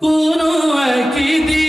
কোন একদিন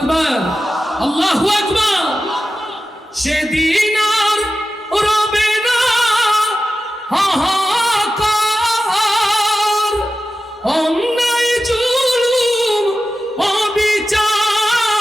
আকবার। আল্লাহু আকবার। সেদিন আর রবে না। হাহাকার অন্যায়, জুলুম, অবিচার।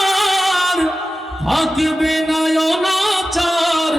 থাকবে না অনাচার,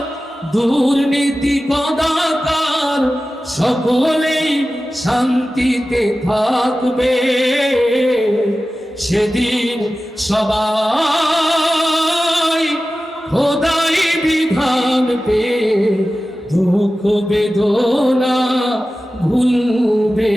দুর্নীতি কদাকার সকলেই শান্তিতে থাকবে। সেদিন সবাই দুঃখ বেদনা ভুলবে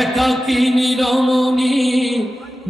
একাকী নিরমণি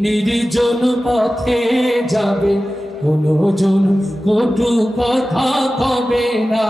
নির্জন পথে যাবে, কোনো জন কটু কথা কবে না।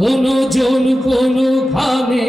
কোনো জন কোনো খানে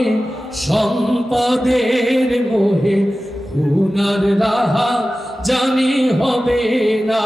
সম্পদের মোহে, খুনার রাহা জানি হবে না।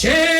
সেদিন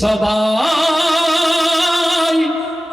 সবাই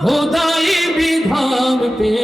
খোদাই বিধান পে,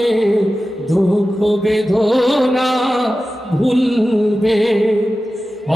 দুঃখ বেদনা ভুলবে।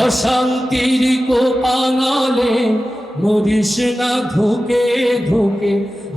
অশান্তির কোপানালে মরিস না, ধুকে ধুকে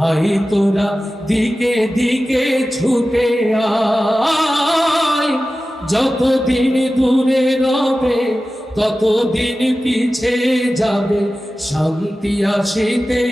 আই তোরা দিকে দিকে ছুটে আয়। যতদিন দূরে রবে ততদিন পিছে যাবে শান্তি আসিতে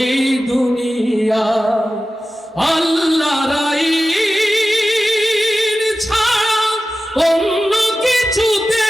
এই দুনিয়া। আল্লাহ রাই অন্য কিছুতে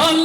আল্লাহ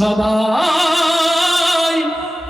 সবাই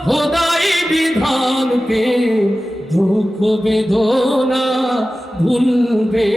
হোদাই বিধানকে দুঃখ বেদনা ভুলবে।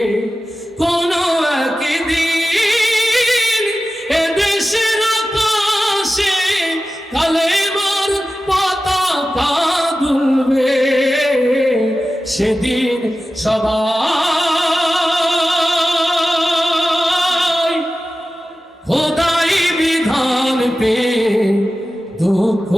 কোন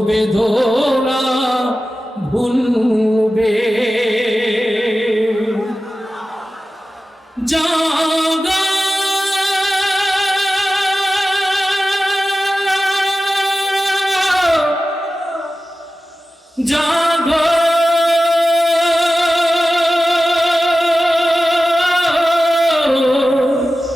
বেদনা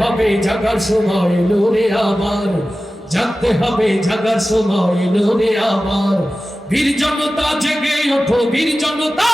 হবে জাগার সময় এলো রে আবার, জাগতে হবে জাগার সময় এলো আবার। বীর জনতা জেগে ওঠো, বীর জনতা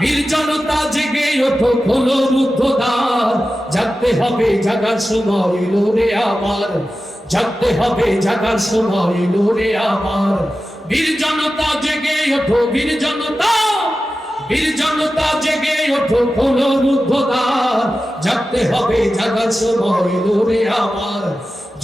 বীর জনতা জেগে ওঠো খোলো রুদ্ধদ্বার। জাগতে হবে জাগার সময় এলো রে আবার, জাগতে হবে জাগার সময় এলো রে আবার। বীর জনতা জেগে ওঠো, বীর জনতা বীর জনতা জেগে ওঠো খোলো রুদ্ধদ্বার। জাগার সময় এলো রে আমার।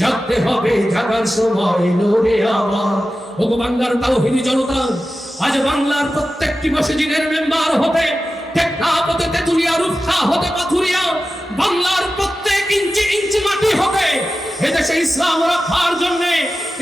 জাগতে হবে জাগার সময় এলো রে আমার। ওগো বাংলার তাওহিদি জনতা, আজ বাংলার প্রত্যেকটি মসজিদের মেম্বার হতে টেকনাফ হতে তেতুলিয়া রূপসা হতে পাথুরিয়া, বাংলার প্রত্যেক ইঞ্চি ইঞ্চি মাটি হতে এদেশে ইসলাম রক্ষার জন্য,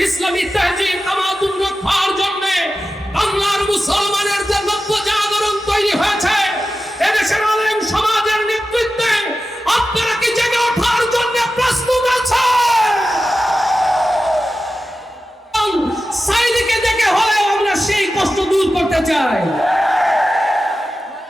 ইসলামী তামাদুন রক্ষার জন্য, বাংলার মুসলমানের যে নব্য জাগরণ তৈরি হয়েছে।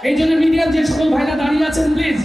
এই জন্য মিডিয়ার যে সকল ভাইরা দাঁড়িয়ে আছেন প্লিজ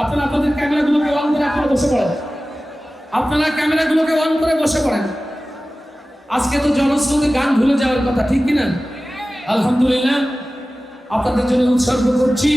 আপনারা আপনাদের ক্যামেরাগুলোকে অন করে আপনারা বসে পড়েন। আপনারা ক্যামেরাগুলোকে অন করে বসে পড়েন। আজকে তো জনস্রোতে গান ভুলে যাওয়ার কথা, ঠিক কিনা? আলহামদুলিল্লাহ, আপনাদের জন্য উৎসর্গ করছি।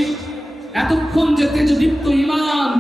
এতক্ষণ যে তেজদীপ্ত ইমান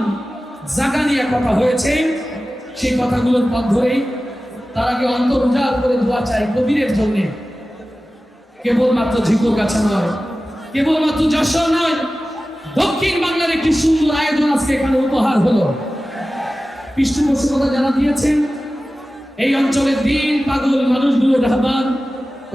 জাগা জাগানিয়া কথা হয়েছে, সেই কথাগুলোর পথ ধরেই তারা আগে অন্তর উজাড় করে দোয়া চাই কবিরের জন্যে। কেবলমাত্র ঝিকুর গাছা নয়, কেবলমাত্র যশোর নয়, দক্ষিণ বাংলার একটি সুন্দর আয়োজন আজকে এখানে উপহার হলো। পৃষ্ঠপোষকতা যারা দিয়েছেন, এই অঞ্চলের দিন, পাগল মানুষগুলো রাহবান,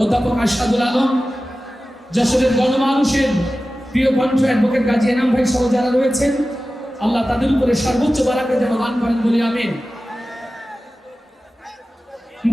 অধ্যাপক আশাদুল আলম, যশোরের গণমানুষের প্রিয় কণ্ঠ অ্যাডভোকেট গাজী এনাম ভাই সহ যারা রয়েছেন, আল্লাহ তাদের উপরে সর্বোচ্চ বারাকে যেন দান করেন বলে আমিন।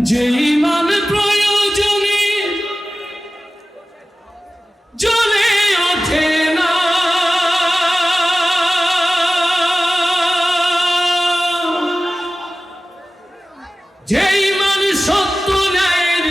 যে ইমান প্রয়োজনে জ্বলে ওঠে না। যেই মানুষ সত্য ন্যায়ের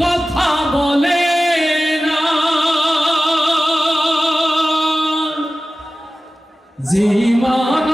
কথা বলে না।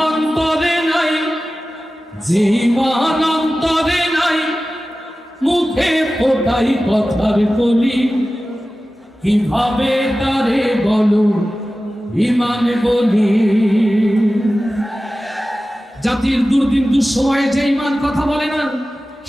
অন্তরে নাই অন্তরে নাই, মুখে ফোটাই কথার কলি। কীভাবে তারে বলো ইমান বলি। জাতির দুর্দিন, দুঃসময়ে যে ইমান কথা বলে না,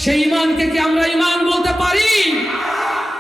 সেই ইমানকে কি আমরা ইমান বলতে পারি?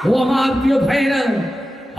ও আমার প্রিয় ভাইরা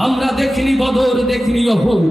আমরা দেখিনি বদর, দেখিনি অহুদ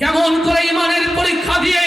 কেমন করে ইমানের পরীক্ষা দিয়ে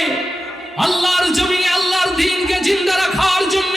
আল্লাহর জমিনে, আল্লাহর দিনকে জিন্দা রাখার জন্য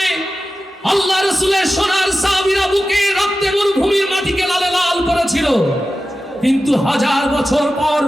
আল্লাহ রসুলের সোনার সাবিরা বুকে কিন্তু হাজার বছর পর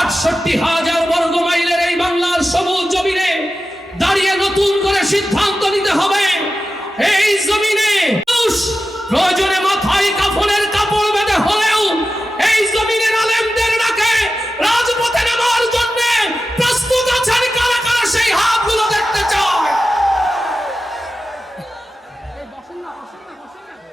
আটষট্টি হাজার বর্গ মাইলের এই বাংলার সবুজ জমিনে দাঁড়িয়ে নতুন করে সিদ্ধান্ত নিতে হবে।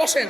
বসেন।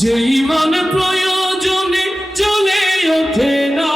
যে ইমান প্রয়োজনে চলে ওঠে না,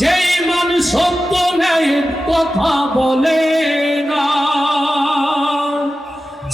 যে ইমান সত্য ন্যায়ের কথা বলে না,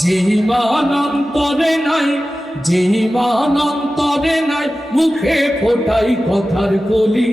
যে ইমান নাই, যে ইমান নাই, মুখে ফোটাই কথার কলি।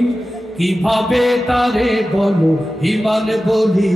কীভাবে তারে বলো, ইমান বলি?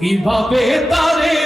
কীভাবে তারে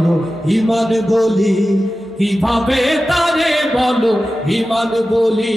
বলো ইমান বলি। কীভাবে তারে বলো ইমান বলি।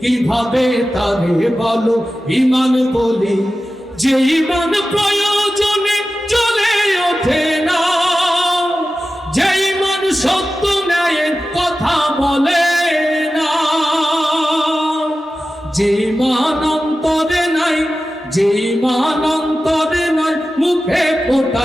কীভাবে তারে বলো ইমান বলি। যে ইমান প্রয়োজনে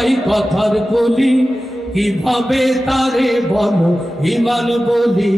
ফোটাই কথার কলি, কীভাবে তারে বলো ইমান বলি?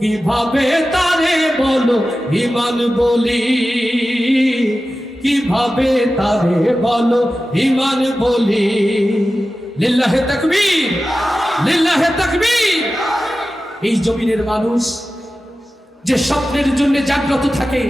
কীভাবে তারে বলো ইমান বলি? কীভাবে তারে বলো ইমান বলি? লিল্লাহে তাকবীর লিল্লাহে তাকবীর। এই জমিনের মানুষ যে স্বপ্নের জন্য জাগ্রত থাকে,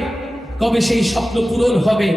কবে সেই স্বপ্ন পূরণ হবে?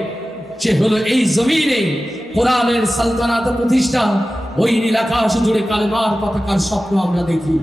সে হলো এই জমিনে কোরআনের সালতানাত প্রতিষ্ঠা ওই নীলাকাশ জুড়ে কালেমার পতাকার স্বপ্ন আমরা দেখি।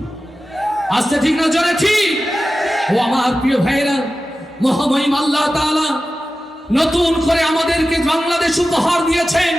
আসতে ঠিক না জোরে ঠিক? ও আমার প্রিয় ভাইরা মহামহিম আল্লাহ তাআলা নতুন করে আমাদেরকে বাংলাদেশ উপহার দিয়েছেন।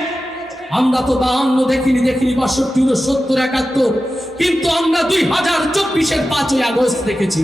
আমরা তো বাউন্ন দেখিনি দেখিনি, বাষট্টি সত্তর একাত্তর, কিন্তু আমরা দুই হাজার চব্বিশের পাঁচই আগস্ট দেখেছি।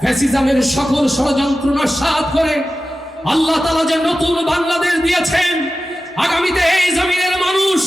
ফ্যাসিজমের সকল ষড়যন্ত্র নস্বাত করে আল্লাহ তালা যে নতুন বাংলাদেশ দিয়েছেন আগামীতে এই জমিনের মানুষ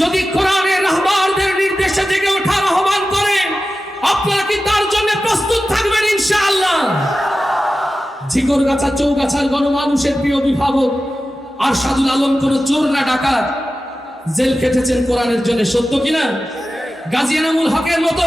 যদি কোরআনের রাহবারদের নির্দেশে জেগে ওঠার আহ্বান করে, আপনারা কি তার জন্য প্রস্তুত থাকবেন ইনশাআল্লাহ? ঝিকরগাছা চৌগাছার গণমানুষের প্রিয় অভিভাবক আর সাদুল আলম কোন চোর না ডাকাত। জেল খেটেছেন কোরআনের জন্য, সত্য কিনা? গাজী এনামুল হকের মতো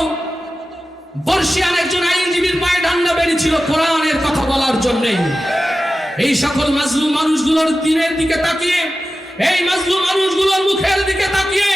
বর্ষিয়ান একজন আইনজীবীর পায়ে ডান্ডা বেরিয়েছিল কোরআনের কথা বলার জন্য। এই সকল মাজলুম মানুষগুলোর দিনের দিকে তাকিয়ে এই মাজলুম মানুষগুলোর মুখের দিকে তাকিয়ে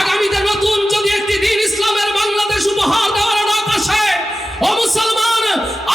আগামীতে নতুন যদি একটি দিন ইসলামের বাংলাদেশ উপহার দেওয়ার ডাক আসে, ও মুসলমান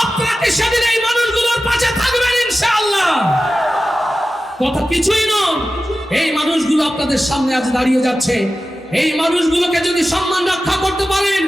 আপনারা কি সেদিন এই মানুষগুলোর পাশে থাকবেন ইনশাআল্লাহ। কথা কিছুই নয় এই মানুষগুলো আপনাদের সামনে আজ দাঁড়িয়ে যাচ্ছে। এই মানুষগুলোকে যদি সম্মান রক্ষা করতে পারেন,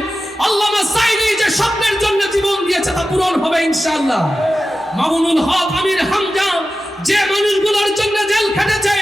আল্লামা সাইদি যে স্বপ্নের জন্য জীবন দিয়েছে তা পূরণ হবে ইনশাআল্লাহ। মামুনুল হক, আমির হামজা যে মানুষগুলোর জন্য জেল খেটেছে,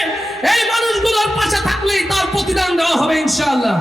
এই মানুষগুলোর পাশে থাকলেই তার প্রতিদান দেওয়া হবে ইনশাআল্লাহ।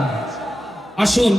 আসুন,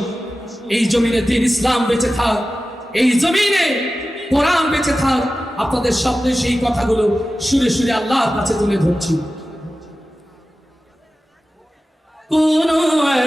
এই জমিনে দিন ইসলাম বেঁচে থাক, এই জমিনে কোরআন বেঁচে থাক, আপনাদের স্বপ্নে সেই কথাগুলো সুরে সুরে আল্লাহর কাছে তুলে ধরছি। কোন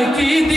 একদিন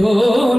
ধোনা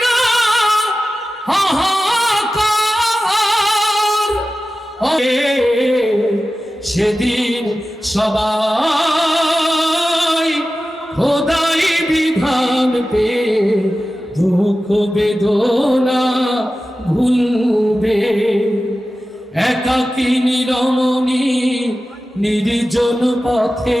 পথে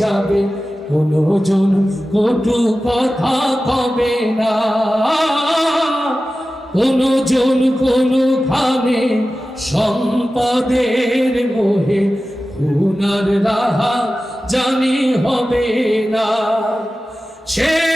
যাবে, কোনো জন কটু কথা কবে না। কোনো জন কোনো খানে সম্পদের মোহে খুনার রাহা জানি হবে না। সেদিন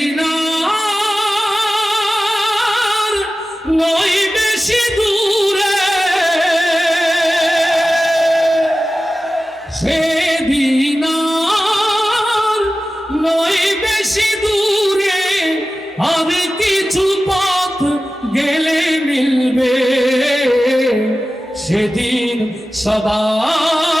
সবাই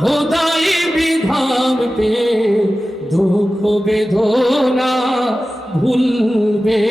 খোদাই বিধান পে দুঃখ বেদনা ভুলবে।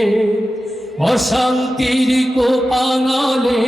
অশান্তির কোপানালে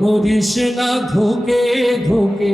মরিস না, ধুকে ধুকে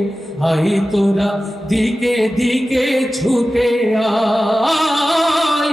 আই তোরা দিকে দিকে ছুটে আয়।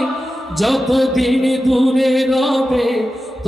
যতদিন দূরে রবে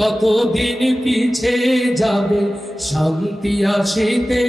ততদিন পিছে যাবে শান্তি আসিতে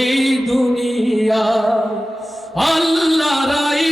এই দুনিয়া? আল্লাহ রাই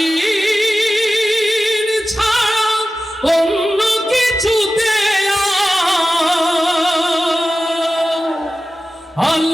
অন্য কিছুতে আল্লাহ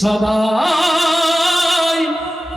সবাই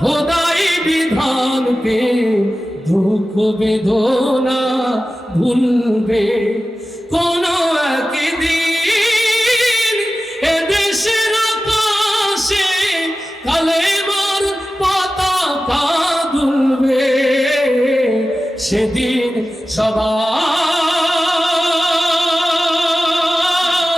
খোদাই বিধানকে দুঃখ বেদনা ভুলবে। কোনো একদিন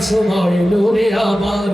সময় এলো রে আবার,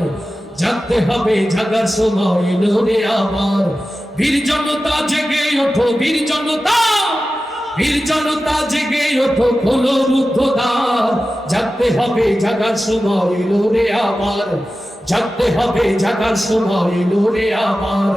জাগতে হবে জাগার সময় এলো রে আবার। বীর জনতা জেগে ওঠো, বীর জনতা! জেগে ওঠো, খোলো জাগতে হবে জাগার সময় আবার, জাগতে হবে জাগার সময় আবার।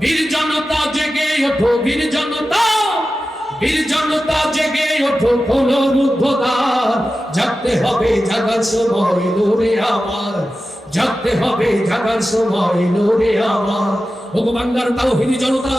বীর জনতা জেগে ওঠো, বীর জনতা! বীর জনতা জেগে ওঠো খোলো জাগতে হবে জাগার সময় এলো রে আবার জাগতে হবে জাগার সময় এলো রে আবার ওগো বাংলার তাওহিদি জনতা,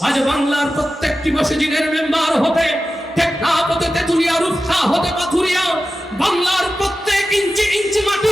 আজ বাংলার প্রত্যেকটি মসজিদের মেম্বার হতে হতে হতে বাংলার প্রত্যেক ইঞ্চি ইঞ্চি মাটি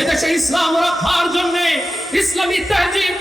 এদেশে ইসলাম ইসলামী তাহজিব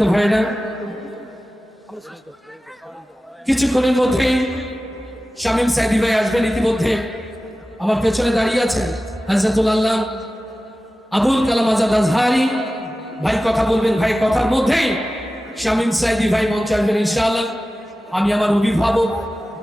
সম্মানিত ভাইরা কিছুক্ষণের মধ্যেই শামীম সাইদি ভাই আসবেন ইতিমধ্যে। আমার পেছনে দাঁড়িয়ে আছেন হাজরাতুল আল্লাহ, আবুল কালাম আজাদ আজহারি। ভাই, কথা বলবেন ভাই, কথার মধ্যেই শামীম সাইদি ভাই মঞ্চে আসবেন ইনশাআল্লাহ। আমি আমার অভিভাবক,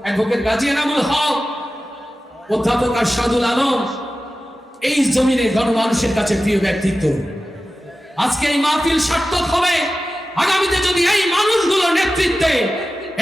অ্যাডভোকেট গাজী এনামুল হক, অধ্যাপক আশাদুল আলম, এই জমিনে গণমানুষের কাছে প্রিয় ব্যক্তিত্ব। আজকে এই মাহফিল সার্থক হবে। আগামীতে যদি এই মানুষগুলোর নেতৃত্বে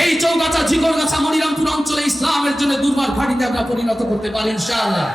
এই চৌগাছা ঝিকরগাছা মনিরামপুর অঞ্চলে ইসলামের জন্য দুর্বার ঘাটিতে আমরা পরিণত করতে পারি, ইনশাআল্লাহ।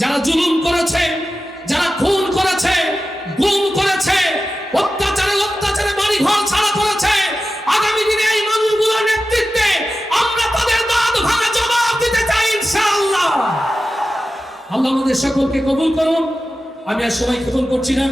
যারা জুলুম করেছে, যারা খুন করেছে, গুম করেছে, অত্যাচারে অত্যাচারে বাড়ি ঘর ছাড়া করেছে, আগামী দিনে এই মানুষগুলোর নেতৃত্বে আমরা তাদের দাঁত ভাঙা জবাব দিতে চাই, ইনশাআল্লাহ। আল্লাহ আমাদের সকলকে কবুল করুন আমি আর সময় ক্ষেপণ করছি না।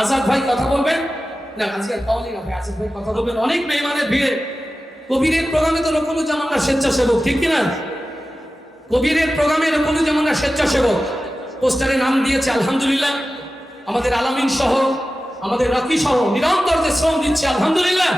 আজাদ ভাই, কথা বলবেন? না, আজকে পাওয়ালি না ভাই ভাই কথা বলবেন। অনেক মেহমানের ভিড়ে। কবিরের প্রোগ্রামে তো রকমুজ্জামানরা স্বেচ্ছাসেবক, ঠিক কিনা? কবিরের প্রোগ্রামে রকমুজ্জামানরা স্বেচ্ছাসেবক। পোস্টারে নাম দিয়েছে, আলহামদুলিল্লাহ। আমাদের আলামিন সহ, আমাদের রাকি সহ নিরন্তর যে শ্রম দিচ্ছে, আলহামদুলিল্লাহ।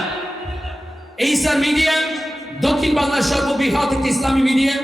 এই স্যার মিডিয়া, দক্ষিণ বাংলার সর্ববৃহৎ একটি ইসলামী মিডিয়া।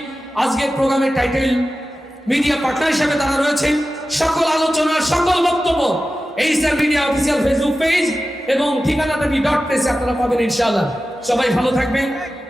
আজকের প্রোগ্রামের টাইটেল, মিডিয়া পার্টনার হিসেবে তারা রয়েছে। সকল আলোচনা সকল বক্তব্য এই sir media official Facebook page এবং ঠিকানাটা কি ডট প্রেসে আপনারা পাবেন ইনশাআল্লাহ। সবাই ভালো থাকবেন।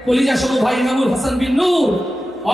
কলিজা সবু ভাই ইমামুল হাসান বিন নূর,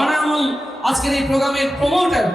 অনামুল আজকের এই প্রোগ্রামের প্রমোটার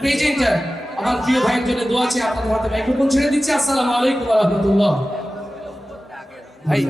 প্রেজেন্টার আমার প্রিয় ভাইয়ের জন্য দোয়া আছে আপনাদের হাতে মাইক্রোফোন ছেড়ে দিচ্ছি। আসসালামু আলাইকুম ওয়া রাহমাতুল্লাহ। ভাই